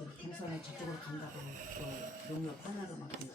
그 경산에 저쪽으로 간다고 또 농협 하나로 맡기는데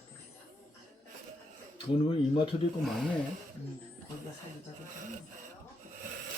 돈은 이마트도 있고 많네. 음, 거기가 살기자고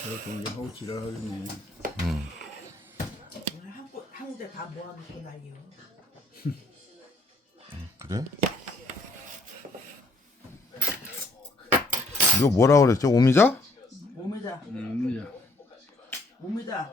참저 경쟁하고 지랄하겠네. 오늘 한, 곳- 한 군데 다 모아놓고 난리요 그래? 이거 뭐라 그랬죠? 오미자? 오미자 음, 야.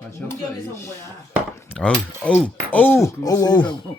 맛이 농협에서 없다, 온 거야 아우, 그거 어우, 어우. 쓰려고.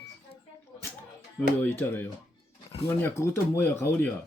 여기 있잖아요. 그거냐, 그것도 뭐야, 가을이야.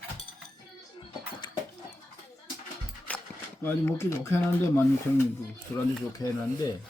아니 먹기 좋게 해놨는데 만 육천 그 술안주 좋게 해놨는데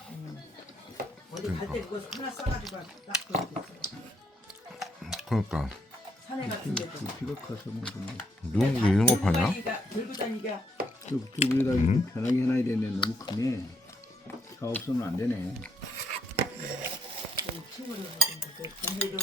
어디 갈 때 그거 하나 싸가지고 딱 그렇게 있어요 그러니까 같은 데도 그 피가 커서 무슨 누군 게 이런 거 들고 파냐? 들고 쭉쭉에다 음? 편하게 해놔야 되는데 너무 크네. 차 없으면 안 되네. 친구들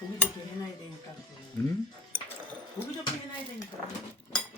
고기 좋게 해놔야 되니까 그 응? 고기 좋게 해놔야 되니까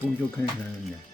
보기 좋게 해놨네.